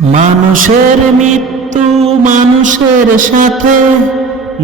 মানুষের মৃত্যু মানুষের সাথে,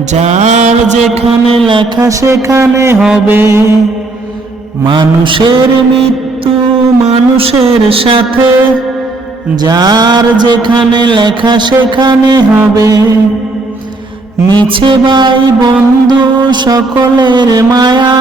যার যেখানে লেখা সেখানে হবে। মানুষের মৃত্যু মানুষের সাথে, যার যেখানে লেখা সেখানে হবে। মিছে ভাই বন্ধু সকলের মায়া,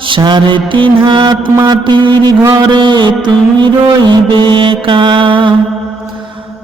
সাড়ে তিন হাত মাটির ঘরে তুমি রইবে একা।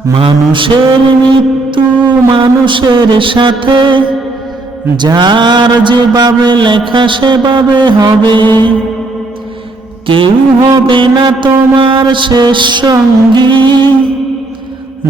মানুষের মৃত্যু মানুষের সাথে, যার যেভাবে লেখা সেভাবে হবে। কেউ হবে না তোমার শেষ সঙ্গী,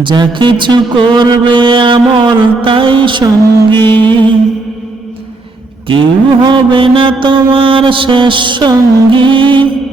যা কিছু করবে আমল তাই সঙ্গী। কেউ হবে না তোমার শেষ সঙ্গী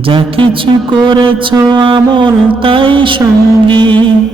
যা কিছু করেছ আমল তাই সঙ্গী।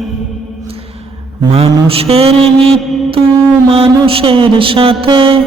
মানুষের মৃত্যু মানুষের সাথে,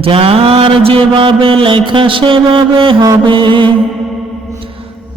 যার যেভাবে লেখা সেভাবে হবে।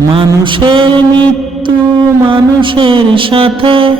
মানুষের মৃত্যু মানুষের সাথে,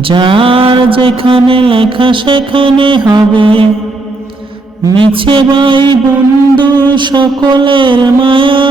যার যেখানে লেখা সেখানে হবে। মিছে ভাই বন্ধু সকলের মায়া।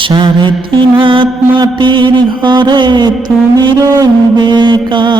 সাড়ে তিন হাত মাটির ঘরে তুমি রইবে একা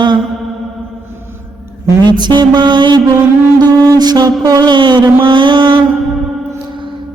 মিছে ভাই বন্ধু সকলের মায়া।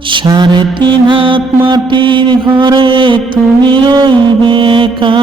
সাড়ে তিন হাত মাটির ঘরে তুমি রইবে একা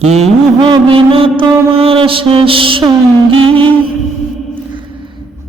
কেউ হবে না তোমার শেষ সঙ্গী।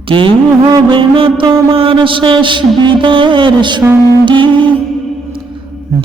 কেউ হবে না তোমার শেষ বিদায়ের সঙ্গী।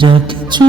যা কিছু